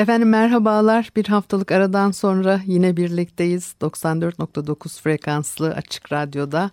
Efendim merhabalar. Bir haftalık aradan sonra yine birlikteyiz. 94.9 frekanslı açık radyoda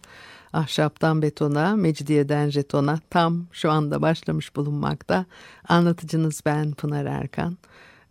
ahşaptan betona, mecidiyeden jetona tam şu anda başlamış bulunmakta. Anlatıcınız ben Pınar Erkan.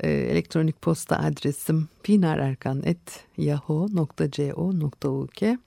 Ee, elektronik posta adresim pinarerkan.yahoo.co.uk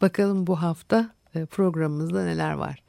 Bakalım bu hafta e, programımızda neler var.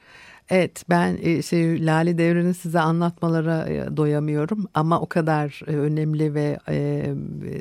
Evet ben e, şey, Lale Devri'ni size anlatmalara e, doyamıyorum ama o kadar önemli ve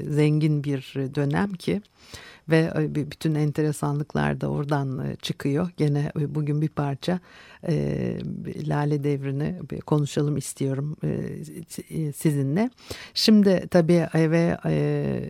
zengin bir dönem ki ve bütün enteresanlıklar da oradan çıkıyor. Gene bugün bir parça Lale Devri'ni konuşalım istiyorum sizinle. Şimdi tabii ve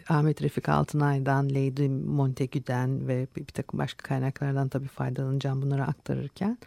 Ahmet Refik Altınay'dan, Lady Montagu'den ve bir takım başka kaynaklardan tabii faydalanacağım bunları aktarırken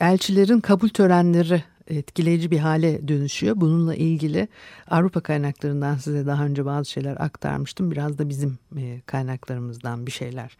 elçilerin kabul törenleri etkileyici bir hale dönüşüyor. Bununla ilgili Avrupa kaynaklarından size daha önce bazı şeyler aktarmıştım. Biraz da bizim kaynaklarımızdan bir şeyler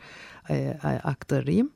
aktarayım.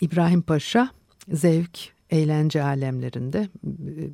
İbrahim Paşa zevk, eğlence alemlerinde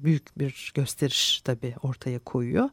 büyük bir gösteriş tabii ortaya koyuyor.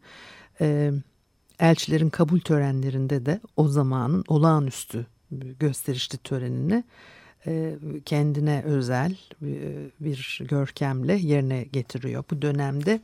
Elçilerin kabul törenlerinde de o zamanın olağanüstü gösterişli törenini e, kendine özel e, bir görkemle yerine getiriyor. Bu dönemde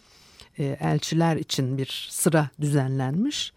e, elçiler için bir sıra düzenlenmiş.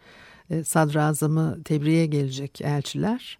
Sadrazamı tebriğe gelecek elçiler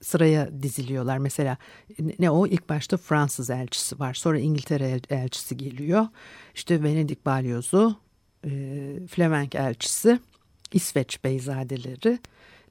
sıraya diziliyorlar. Mesela ne o ilk başta Fransız elçisi var. Sonra İngiltere elçisi geliyor. İşte Venedik balyozu, Flemenk elçisi, İsveç beyzadeleri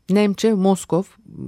Nemçe, Moskov,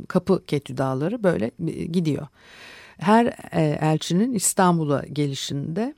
Kapı Ketü Dağları böyle gidiyor. Her e, elçinin İstanbul'a gelişinde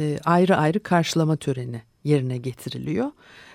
e, ayrı ayrı karşılama töreni yerine getiriliyor.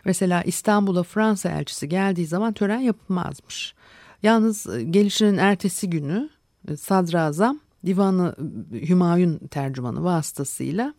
Mesela İstanbul'a Fransa elçisi geldiği zaman tören yapılmazmış. Yalnız e, gelişinin ertesi günü sadrazam divanı Hümayun tercümanı vasıtasıyla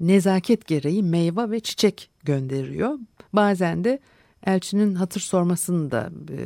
nezaket gereği meyve ve çiçek gönderiyor. Bazen de elçinin hatır sormasını da e,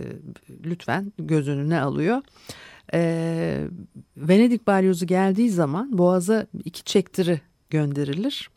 lütfen göz önüne alıyor. E, Venedik balyozu geldiği zaman boğaza iki çektiri gönderilir.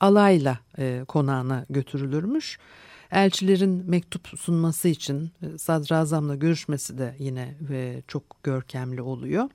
Alayla e, konağına götürülürmüş. Elçilerin mektup sunması için e, sadrazamla görüşmesi de yine e, çok görkemli oluyor.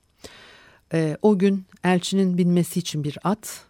E, o gün elçinin binmesi için bir at,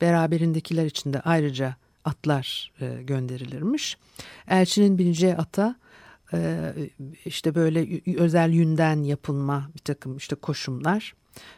beraberindekiler için de ayrıca atlar e, gönderilirmiş. Elçinin bineceği ata e, işte böyle özel yünden yapılma bir takım işte koşumlar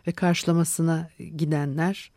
ve karşılamasına gidenler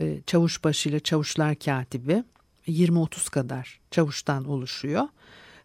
e, çavuş ile çavuşlar katibi 20-30 kadar çavuştan oluşuyor.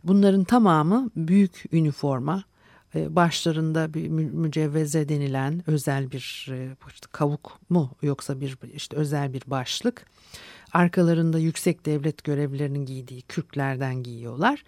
Bunların tamamı büyük üniforma, başlarında bir mücevveze denilen özel bir e, kavuk mu yoksa bir işte özel bir başlık Arkalarında yüksek devlet görevlilerinin giydiği kürklerden giyiyorlar.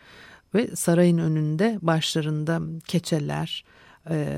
Ve sarayın önünde başlarında keçeler, e,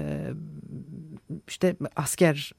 işte asker,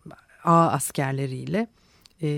ağ askerleriyle e,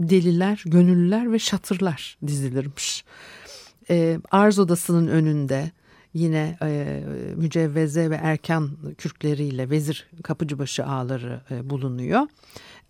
deliler, gönüllüler ve şatırlar dizilirmiş. Arz odasının önünde yine e, mücevveze ve erkan kürkleriyle vezir kapıcıbaşı ağları e, bulunuyor.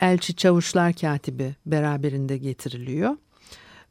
Elçi Çavuşlar Katibi beraberinde getiriliyor.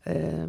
E,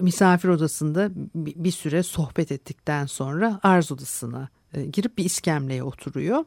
misafir odasında bir süre sohbet ettikten sonra arz odasına e, girip bir iskemleye oturuyor.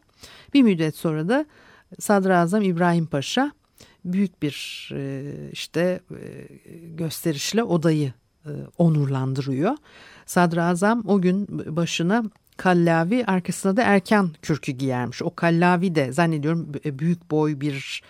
Bir müddet sonra da Sadrazam İbrahim Paşa büyük bir e, işte e, gösterişle odayı onurlandırıyor. Sadrazam o gün başına kallavi arkasında da erken kürkü giyermiş. O kallavi de zannediyorum büyük boy bir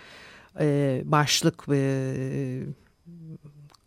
e, başlık e,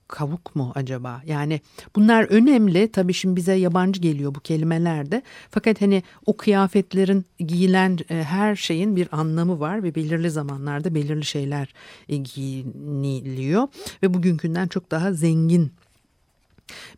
kavuk mu acaba? Yani bunlar önemli. Tabii şimdi bize yabancı geliyor bu kelimeler de. Fakat hani o kıyafetlerin giyilen e, her şeyin bir anlamı var ve belirli zamanlarda belirli şeyler e, giyiniliyor ve bugünkünden çok daha zengin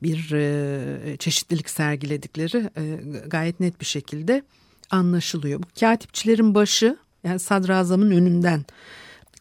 bir e, çeşitlilik sergiledikleri e, gayet net bir şekilde anlaşılıyor. Bu katipçilerin başı yani sadrazamın önünden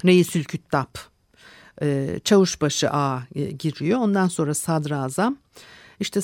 Reisül Küttab e, çavuşbaşı A giriyor. Ondan sonra sadrazam işte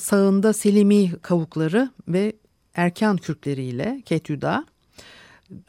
sağında Selimi kavukları ve Erkan kürkleriyle Ketüda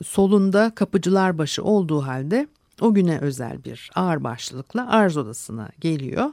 solunda kapıcılar başı olduğu halde o güne özel bir ağır başlılıkla arz odasına geliyor.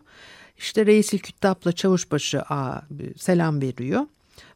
İşte Reisil Küttab'la Çavuşbaşı A selam veriyor.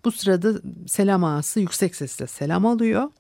Bu sırada selam ağası yüksek sesle selam alıyor.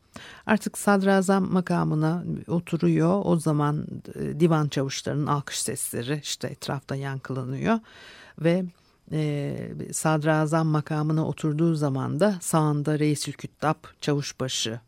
Artık sadrazam makamına oturuyor. O zaman e, divan çavuşlarının alkış sesleri işte etrafta yankılanıyor. Ve e, sadrazam makamına oturduğu zaman da sağında Reisül Küttab çavuşbaşı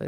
e,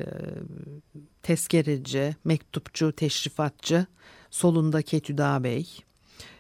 tezkereci, mektupçu, teşrifatçı, solunda Ketüda Bey,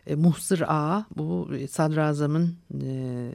e, Muhsır Ağa bu sadrazamın e,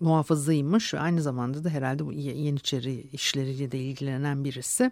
muhafızıymış. Aynı zamanda da herhalde bu Yeniçeri işleriyle de ilgilenen birisi.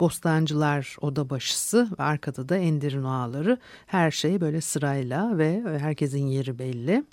Bostancılar oda başısı ve arkada da Enderun ağaları her şey böyle sırayla ve herkesin yeri belli.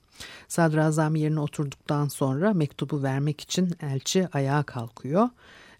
Sadrazam yerine oturduktan sonra mektubu vermek için elçi ayağa kalkıyor.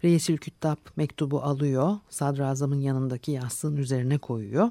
Reisül Küttab mektubu alıyor, sadrazamın yanındaki yastığın üzerine koyuyor.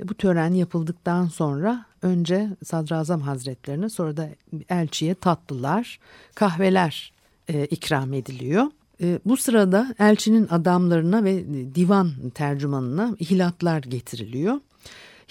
E, bu tören yapıldıktan sonra önce Sadrazam Hazretlerine sonra da elçiye tatlılar, kahveler e, ikram ediliyor. E, bu sırada elçinin adamlarına ve divan tercümanına hilatlar getiriliyor.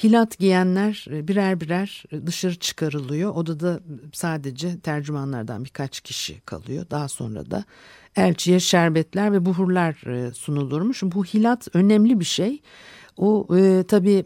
Hilat giyenler e, birer birer dışarı çıkarılıyor. Odada sadece tercümanlardan birkaç kişi kalıyor. Daha sonra da elçiye şerbetler ve buhurlar e, sunulurmuş. Bu hilat önemli bir şey. O e, tabii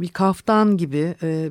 bir kaftan gibi e,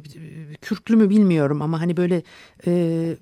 kürklü mü bilmiyorum ama hani böyle e,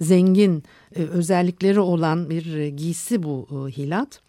zengin e, özellikleri olan bir giysi bu e, hilat.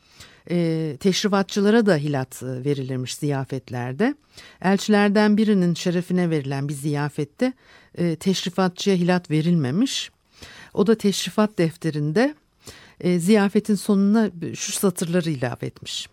E, teşrifatçılara da hilat e, verilirmiş ziyafetlerde. Elçilerden birinin şerefine verilen bir ziyafette e, teşrifatçıya hilat verilmemiş. O da teşrifat defterinde e, ziyafetin sonuna şu satırları ilave etmiş.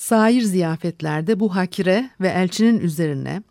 Sair ziyafetlerde bu hakire ve elçinin üzerine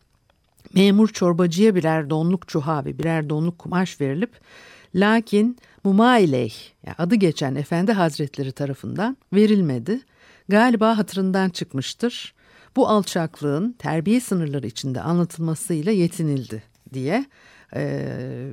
memur çorbacıya birer donluk çuha ve birer donluk kumaş verilip lakin mumaileyh yani adı geçen efendi hazretleri tarafından verilmedi. Galiba hatırından çıkmıştır. Bu alçaklığın terbiye sınırları içinde anlatılmasıyla yetinildi diye e,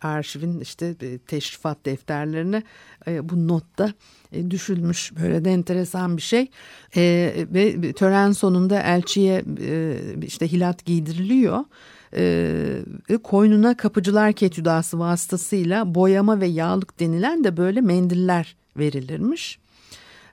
arşivin işte e, teşrifat defterlerine e, bu notta e, düşülmüş böyle de enteresan bir şey e, ve tören sonunda elçiye e, işte hilat giydiriliyor. E, koynuna kapıcılar ketüdası vasıtasıyla boyama ve yağlık denilen de böyle mendiller verilirmiş.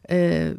E,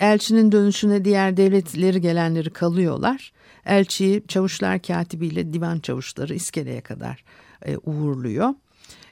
elçinin dönüşüne diğer devletleri gelenleri kalıyorlar. Elçiyi çavuşlar katibiyle divan çavuşları iskeleye kadar e, uğurluyor.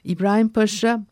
İbrahim Paşa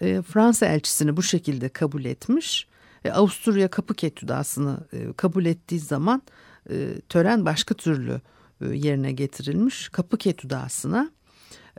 e, Fransa elçisini bu şekilde kabul etmiş. E, Avusturya kapı ketüdasını e, kabul ettiği zaman e, tören başka türlü e, yerine getirilmiş. Kapı ketüdasına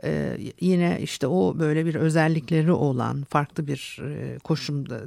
ee, yine işte o böyle bir özellikleri olan farklı bir e, koşumda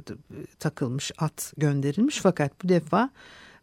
takılmış at gönderilmiş fakat bu defa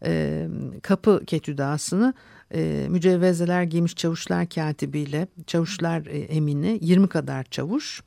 e, kapı ketüdasını e, mücevvezeler giymiş çavuşlar katibiyle çavuşlar e, emini 20 kadar çavuş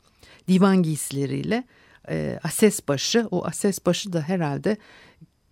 divan giysileriyle e, ases başı o ases başı da herhalde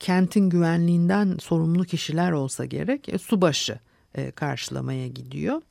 kentin güvenliğinden sorumlu kişiler olsa gerek e, subaşı e, karşılamaya gidiyor.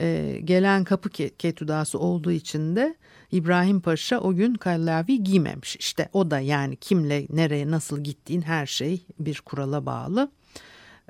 E, gelen kapı ketudası olduğu için de İbrahim Paşa o gün kallavi giymemiş. İşte o da yani kimle nereye nasıl gittiğin her şey bir kurala bağlı.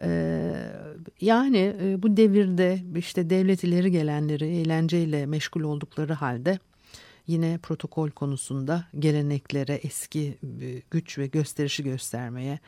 Ee, yani e, bu devirde işte devlet ileri gelenleri eğlenceyle meşgul oldukları halde yine protokol konusunda geleneklere eski e, güç ve gösterişi göstermeye e,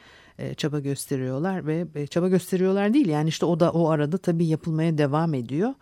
çaba gösteriyorlar ve çaba gösteriyorlar değil yani işte o da o arada tabii yapılmaya devam ediyor.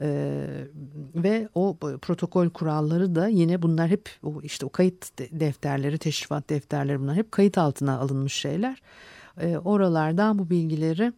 Ee, ve o protokol kuralları da yine bunlar hep o işte o kayıt defterleri, teşrifat defterleri bunlar hep kayıt altına alınmış şeyler. Ee, oralardan bu bilgileri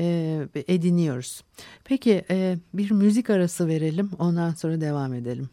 e, ediniyoruz. Peki e, bir müzik arası verelim ondan sonra devam edelim.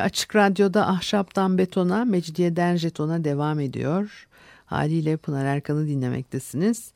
Açık Radyo'da Ahşaptan Betona, Mecidiyeden Jeton'a devam ediyor. Haliyle Pınar Erkan'ı dinlemektesiniz.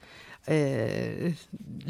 E,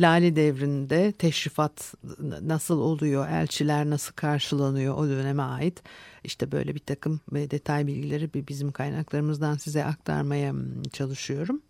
Lale devrinde teşrifat nasıl oluyor, elçiler nasıl karşılanıyor o döneme ait. İşte böyle bir takım detay bilgileri bizim kaynaklarımızdan size aktarmaya çalışıyorum.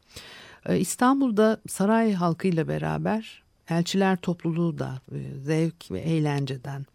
E, İstanbul'da saray halkıyla beraber elçiler topluluğu da e, zevk ve eğlenceden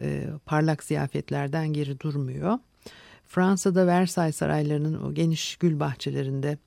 e, parlak ziyafetlerden geri durmuyor. Fransa'da Versailles saraylarının o geniş gül bahçelerinde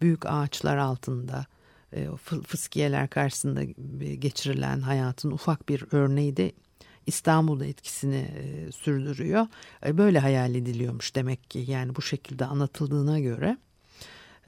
büyük ağaçlar altında e, fıskiyeler karşısında geçirilen hayatın ufak bir örneği de İstanbul'da etkisini e, sürdürüyor. E, böyle hayal ediliyormuş demek ki yani bu şekilde anlatıldığına göre.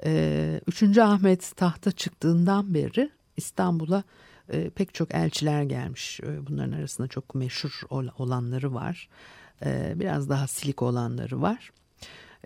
E, 3. Ahmet tahta çıktığından beri İstanbul'a e, pek çok elçiler gelmiş. E, bunların arasında çok meşhur olanları var. E, biraz daha silik olanları var.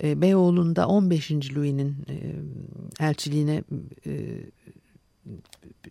E, Beyoğlu'nda 15. Louis'nin e, elçiliğine e,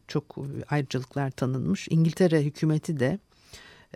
çok ayrıcalıklar tanınmış. İngiltere hükümeti de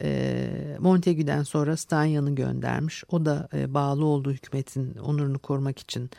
e, Montagu'den sonra Stanya'nı göndermiş. O da e, bağlı olduğu hükümetin onurunu korumak için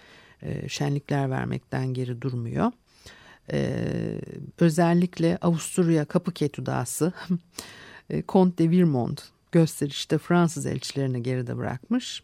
e, şenlikler vermekten geri durmuyor e, özellikle Avusturya Kapıket Dağısı e, Comte de Virmont gösterişte Fransız elçilerini geride bırakmış.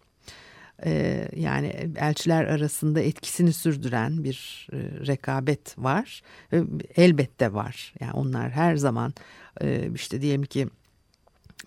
E, yani elçiler arasında etkisini sürdüren bir e, rekabet var. Elbette var. Yani onlar her zaman e, işte diyelim ki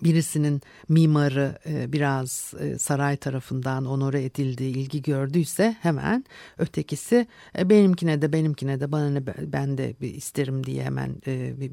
birisinin mimarı e, biraz e, saray tarafından onore edildiği ilgi gördüyse hemen ötekisi e, benimkine de benimkine de bana ne ben de bir isterim diye hemen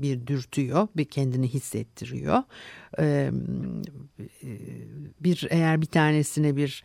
bir dürtüyor bir kendini hissettiriyor bir eğer bir tanesine bir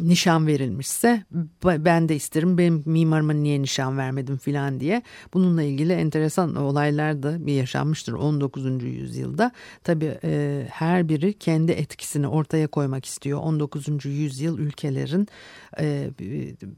nişan verilmişse ben de isterim benim mimarıma niye nişan vermedim filan diye bununla ilgili enteresan olaylar da yaşanmıştır 19. yüzyılda tabi e, her biri kendi etkisini ortaya koymak istiyor 19. yüzyıl ülkelerin e,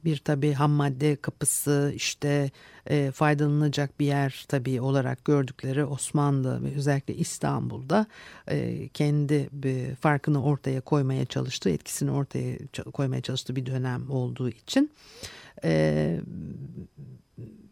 bir tabi ham madde kapısı işte e, faydalanacak bir yer tabii olarak gördükleri Osmanlı ve özellikle İstanbul'da e, kendi bir farkını ortaya koymaya çalıştığı, etkisini ortaya koymaya çalıştığı bir dönem olduğu için e,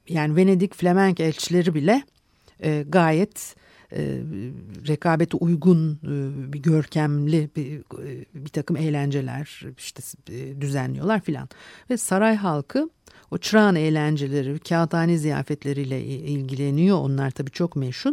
yani Venedik Flemenk elçileri bile e, gayet e, rekabete uygun e, bir görkemli bir, e, bir takım eğlenceler işte düzenliyorlar filan ve saray halkı o çırağan eğlenceleri, kağıthane ziyafetleriyle ilgileniyor. Onlar tabii çok meşhur.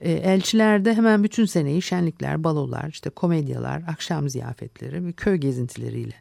E, elçilerde hemen bütün seneyi şenlikler, balolar, işte komedyalar, akşam ziyafetleri ve köy gezintileriyle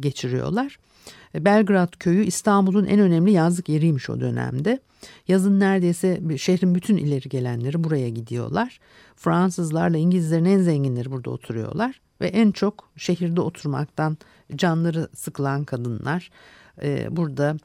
geçiriyorlar. E, Belgrad köyü İstanbul'un en önemli yazlık yeriymiş o dönemde. Yazın neredeyse şehrin bütün ileri gelenleri buraya gidiyorlar. Fransızlarla İngilizlerin en zenginleri burada oturuyorlar ve en çok şehirde oturmaktan canları sıkılan kadınlar e, burada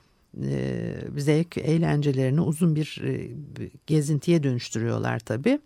e, zevk eğlencelerini uzun bir gezintiye dönüştürüyorlar tabii.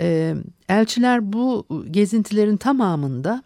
E, elçiler bu gezintilerin tamamında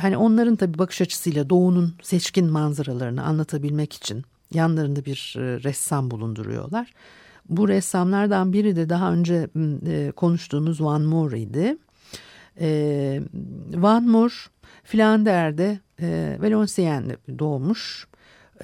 hani onların tabii bakış açısıyla doğunun seçkin manzaralarını anlatabilmek için yanlarında bir e, ressam bulunduruyorlar. Bu ressamlardan biri de daha önce e, konuştuğumuz Van Moore idi. E, Van Moore Flander'de Valenciennes'de doğmuş.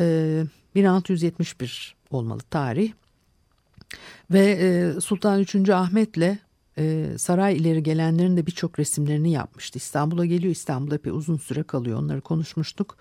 E, 1671 olmalı tarih. Ve Sultan 3. Ahmet'le e, saray ileri gelenlerin de birçok resimlerini yapmıştı. İstanbul'a geliyor. İstanbul'da epey uzun süre kalıyor. Onları konuşmuştuk.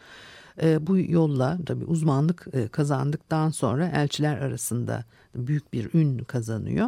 E, bu yolla tabii uzmanlık e, kazandıktan sonra elçiler arasında büyük bir ün kazanıyor.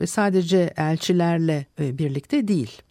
Ve sadece elçilerle e, birlikte değil.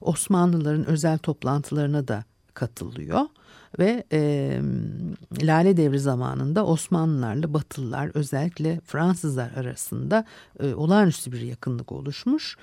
Osmanlıların özel toplantılarına da katılıyor ve e, Lale Devri zamanında Osmanlılarla Batılılar özellikle Fransızlar arasında e, olağanüstü bir yakınlık oluşmuş.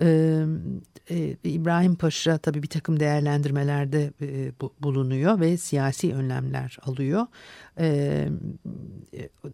E, İbrahim Paşa tabii bir takım değerlendirmelerde e, bu, bulunuyor ve siyasi önlemler alıyor. E,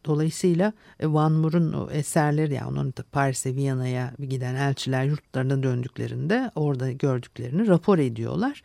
dolayısıyla Van Moore'un eserleri yani onun Paris'e Viyana'ya giden elçiler yurtlarına döndüklerinde orada gördüklerini rapor ediyorlar.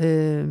Ee,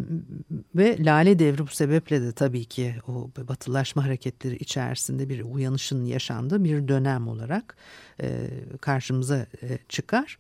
ve Lale Devri bu sebeple de tabii ki o batılaşma hareketleri içerisinde bir uyanışın yaşandığı bir dönem olarak e, karşımıza e, çıkar.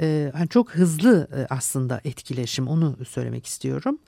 E, hani çok hızlı e, aslında etkileşim onu söylemek istiyorum.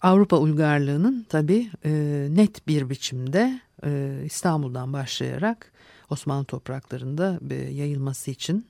Avrupa uygarlığının tabii e, net bir biçimde e, İstanbul'dan başlayarak Osmanlı topraklarında e, yayılması için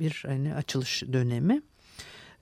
bir hani açılış dönemi.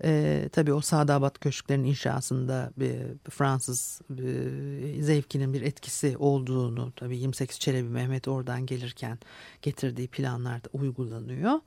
E, tabii o Sadabat Köşklerinin inşasında bir Fransız e, zevkinin bir etkisi olduğunu tabii 28 Çelebi Mehmet oradan gelirken getirdiği planlarda uygulanıyor.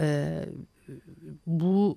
E, bu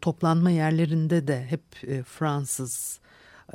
toplanma yerlerinde de hep e, Fransız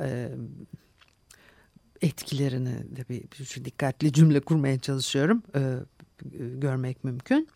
e, etkilerini de bir, bir dikkatli cümle kurmaya çalışıyorum e, görmek mümkün.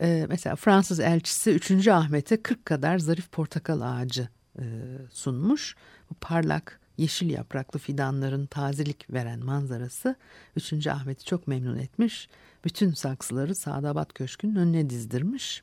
E, mesela Fransız elçisi 3. Ahmet'e 40 kadar zarif portakal ağacı e, sunmuş. Bu parlak yeşil yapraklı fidanların tazelik veren manzarası 3. Ahmet'i çok memnun etmiş. Bütün saksıları Sadabat Köşkü'nün önüne dizdirmiş.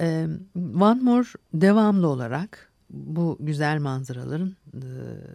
E, Van Moore devamlı olarak bu güzel manzaraların e,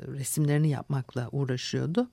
resimlerini yapmakla uğraşıyordu.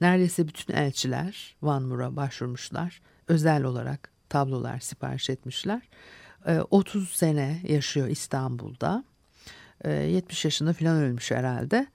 Neredeyse bütün elçiler Van Moore'a başvurmuşlar. Özel olarak tablolar sipariş etmişler. 30 ee, sene yaşıyor İstanbul'da. 70 ee, yaşında falan ölmüş herhalde.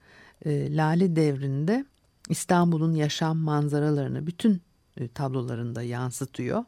Ee, Lale devrinde İstanbul'un yaşam manzaralarını bütün e, tablolarında yansıtıyor.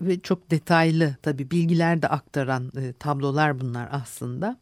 Ve çok detaylı tabii bilgiler de aktaran e, tablolar bunlar aslında.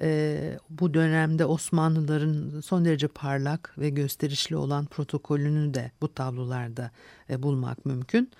E, bu dönemde Osmanlıların son derece parlak ve gösterişli olan protokolünü de bu tablolarda e, bulmak mümkün.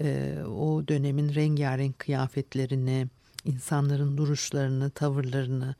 E, o dönemin rengarenk kıyafetlerini, insanların duruşlarını, tavırlarını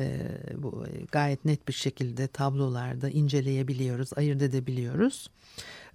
e, bu gayet net bir şekilde tablolarda inceleyebiliyoruz, ayırt edebiliyoruz.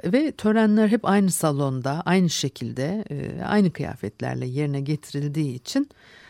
Ve törenler hep aynı salonda, aynı şekilde, e, aynı kıyafetlerle yerine getirildiği için e,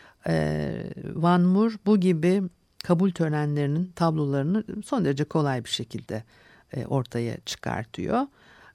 Van Moor bu gibi kabul törenlerinin tablolarını son derece kolay bir şekilde e, ortaya çıkartıyor.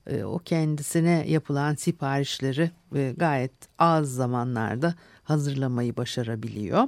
E, o kendisine yapılan siparişleri e, gayet az zamanlarda hazırlamayı başarabiliyor.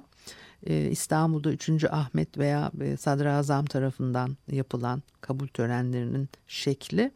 E, İstanbul'da 3. Ahmet veya e, Sadrazam tarafından yapılan kabul törenlerinin şekli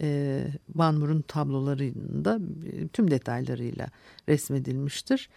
e, Van Moor'un tablolarında e, tüm detaylarıyla resmedilmiştir.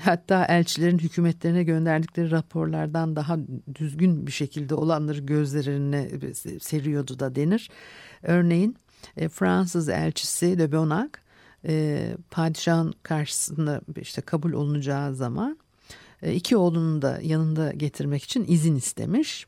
Hatta elçilerin hükümetlerine gönderdikleri raporlardan daha düzgün bir şekilde olanları gözlerine seriyordu da denir. Örneğin Fransız elçisi de Bonac e, padişahın karşısında işte kabul olunacağı zaman iki oğlunu da yanında getirmek için izin istemiş.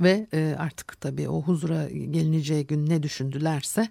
Ve artık tabii o huzura gelineceği gün ne düşündülerse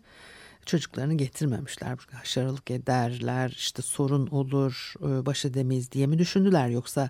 çocuklarını getirmemişler. Haşaralık ederler, işte sorun olur, e, baş edemeyiz diye mi düşündüler yoksa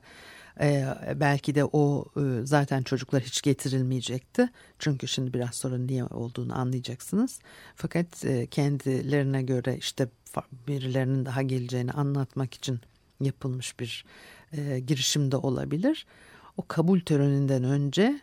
e, belki de o e, zaten çocuklar hiç getirilmeyecekti. Çünkü şimdi biraz sonra niye olduğunu anlayacaksınız. Fakat e, kendilerine göre işte birilerinin daha geleceğini anlatmak için yapılmış bir e, girişim de olabilir. O kabul töreninden önce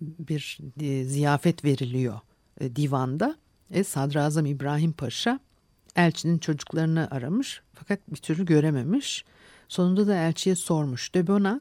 bir e, ziyafet veriliyor e, divanda. E, Sadrazam İbrahim Paşa elçinin çocuklarını aramış fakat bir türlü görememiş. Sonunda da elçiye sormuş. De Bonac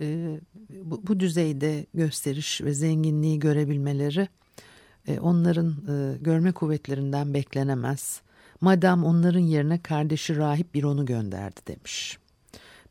e, bu, bu düzeyde gösteriş ve zenginliği görebilmeleri e, onların e, görme kuvvetlerinden beklenemez. Madam onların yerine kardeşi rahip bir onu gönderdi demiş.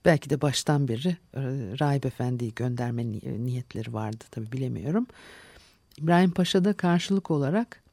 Belki de baştan beri e, Rahip Efendi'yi gönderme niyetleri vardı tabi bilemiyorum. İbrahim Paşa da karşılık olarak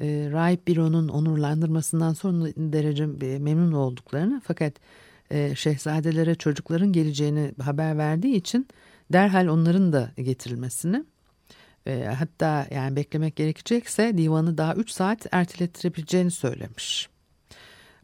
e, Rahip Biro'nun onurlandırmasından son derece e, memnun olduklarını fakat e, şehzadelere çocukların geleceğini haber verdiği için derhal onların da getirilmesini e, hatta yani beklemek gerekecekse divanı daha 3 saat ertelettirebileceğini söylemiş.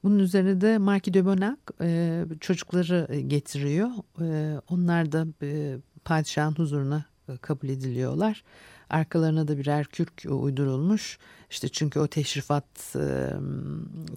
Bunun üzerine de Marki de Bonac e, çocukları e, getiriyor. E, onlar da e, padişahın huzuruna e, kabul ediliyorlar. Arkalarına da birer kürk uydurulmuş. İşte çünkü o teşrifat e,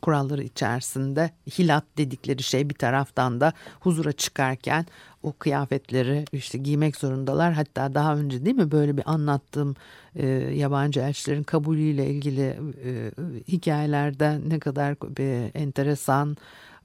kuralları içerisinde hilat dedikleri şey bir taraftan da huzura çıkarken o kıyafetleri işte giymek zorundalar. Hatta daha önce değil mi böyle bir anlattığım e, yabancı elçilerin kabulüyle ilgili e, hikayelerde ne kadar e, enteresan,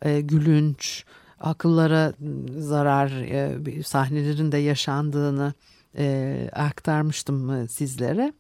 e, gülünç, akıllara zarar e, sahnelerin de yaşandığını e, aktarmıştım e, sizlere.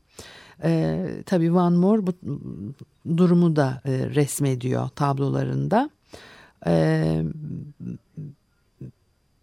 E, tabii Van Moor bu durumu da e, resmediyor tablolarında. E,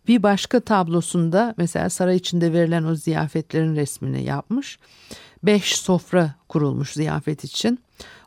bir başka tablosunda mesela saray içinde verilen o ziyafetlerin resmini yapmış. Beş sofra kurulmuş ziyafet için.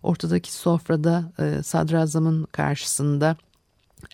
Ortadaki sofrada e, sadrazamın karşısında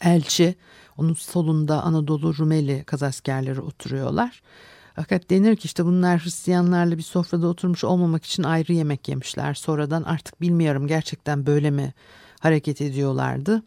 elçi, onun solunda Anadolu Rumeli kazaskerleri oturuyorlar. Fakat denir ki işte bunlar Hristiyanlarla bir sofrada oturmuş olmamak için ayrı yemek yemişler. Sonradan artık bilmiyorum gerçekten böyle mi hareket ediyorlardı.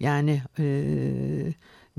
Yani e,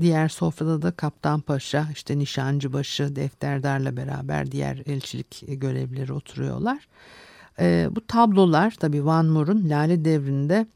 diğer sofrada da Kaptan Paşa, işte Nişancıbaşı, Defterdar'la beraber diğer elçilik görevlileri oturuyorlar. E, bu tablolar tabii Van Moor'un Lale Devri'nde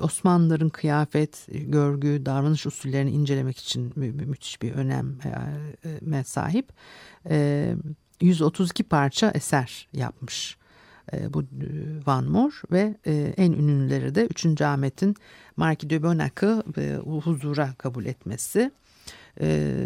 Osmanlıların kıyafet, görgü, davranış usullerini incelemek için mü müthiş bir öneme e, sahip. Ee, 132 parça eser yapmış e, bu e, Van Moor ve en ünlüleri de 3. Ahmet'in Marquis de Bonac'ı huzura kabul etmesi. E,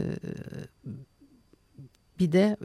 bir de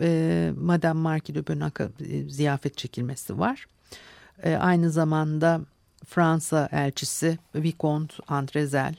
Madame Marquis de Bonac'a ziyafet çekilmesi var. Aynı zamanda Fransa elçisi Vicomte Andrezel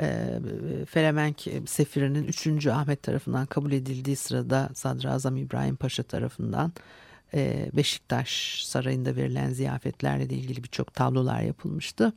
e, Felemenk sefirinin 3. Ahmet tarafından kabul edildiği sırada Sadrazam İbrahim Paşa tarafından e, Beşiktaş Sarayı'nda verilen ziyafetlerle de ilgili birçok tablolar yapılmıştı.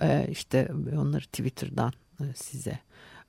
E, işte onları Twitter'dan e, size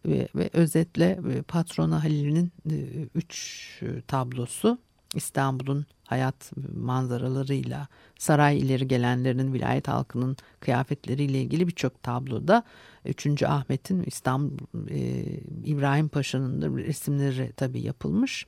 ve, ve özetle e, patrona Halil'in e, üç e, tablosu İstanbul'un hayat manzaralarıyla saray ileri gelenlerinin vilayet halkının kıyafetleriyle ilgili birçok tabloda 3. Ahmet'in İstanbul e, İbrahim Paşa'nın resimleri tabii yapılmış.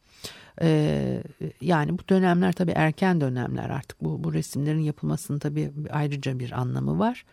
E, yani bu dönemler tabii erken dönemler artık bu, bu resimlerin yapılmasının tabii ayrıca bir anlamı var.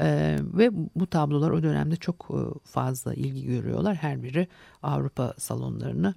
Ee, ve bu tablolar o dönemde çok fazla ilgi görüyorlar. Her biri Avrupa salonlarını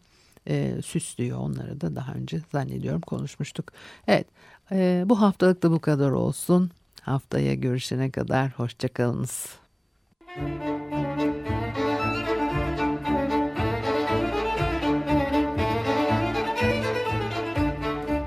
e, süslüyor. Onları da daha önce zannediyorum konuşmuştuk. Evet e, bu haftalık da bu kadar olsun. Haftaya görüşene kadar hoşçakalınız.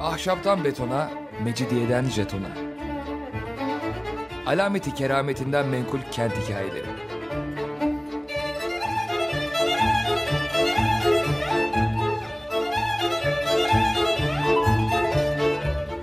Ahşaptan betona, mecidiyeden jetona. Alameti kerametinden menkul kent hikayeleri.